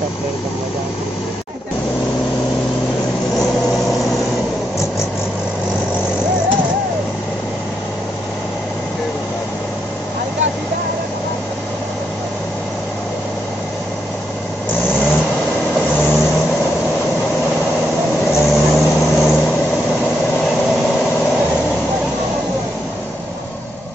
的可以怎么样子。